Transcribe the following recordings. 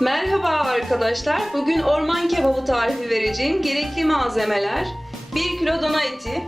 Merhaba arkadaşlar. Bugün orman kebabı tarifi vereceğim. Gerekli malzemeler. 1 kilo dana eti.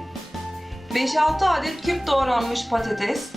5-6 adet küp doğranmış patates.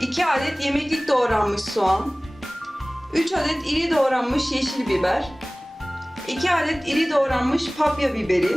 2 adet yemeklik doğranmış soğan. 3 adet iri doğranmış yeşil biber. 2 adet iri doğranmış papya biberi.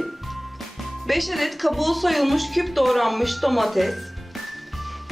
5 adet kabuğu soyulmuş küp doğranmış domates.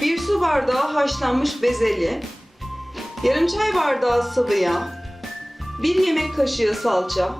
1 su bardağı haşlanmış bezelye Yarım çay bardağı sıvı yağ, 1 yemek kaşığı salça,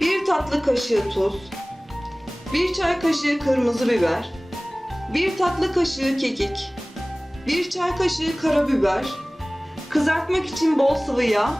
1 tatlı kaşığı tuz, 1 çay kaşığı kırmızı biber, 1 tatlı kaşığı kekik, 1 çay kaşığı karabiber, kızartmak için bol sıvı yağ.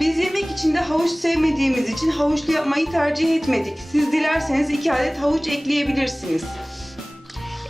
Biz yemek içinde havuç sevmediğimiz için havuçlu yapmayı tercih etmedik. Siz dilerseniz 2 adet havuç ekleyebilirsiniz.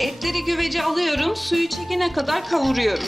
Etleri güvece alıyorum, suyu çekene kadar kavuruyorum.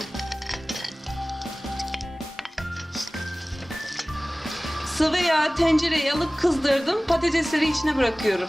Sıvı yağı tencereye alıp kızdırdım. Patatesleri içine bırakıyorum.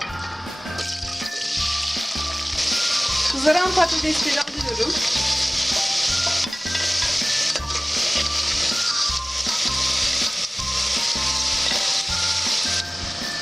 Kızaran patatesleri alıyorum.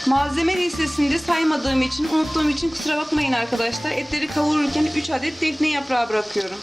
Malzeme listesinde saymadığım için, unuttuğum için kusura bakmayın arkadaşlar. Etleri kavururken 3 adet defne yaprağı bırakıyorum.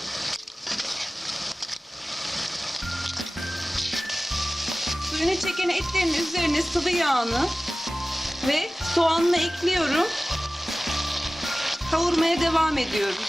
Suyunu çeken etlerin üzerine sıvı yağını ve soğanını ekliyorum. Kavurmaya devam ediyorum.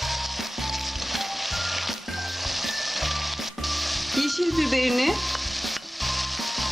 Yeşil biberini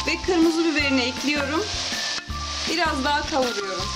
ve kırmızı biberini ekliyorum. Biraz daha kavuruyorum.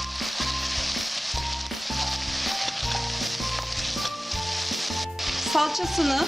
Salçasını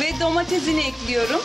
ve domatesini ekliyorum.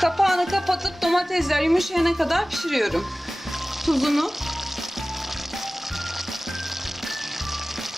Kapağını kapatıp domatesler yumuşayana kadar pişiriyorum. Tuzunu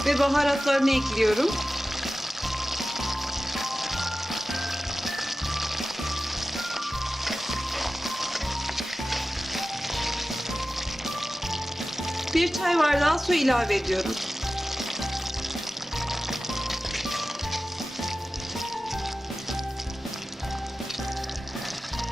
ve baharatlarını ekliyorum. Bir çay bardağı su ilave ediyorum.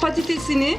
Patatesini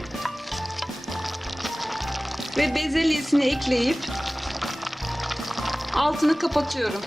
ve bezelyesini ekleyip altını kapatıyorum.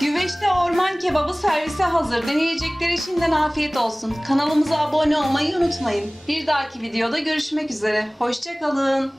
Güveçte orman kebabı servise hazır. Deneyecekler şimdiden afiyet olsun. Kanalımıza abone olmayı unutmayın. Bir dahaki videoda görüşmek üzere. Hoşçakalın.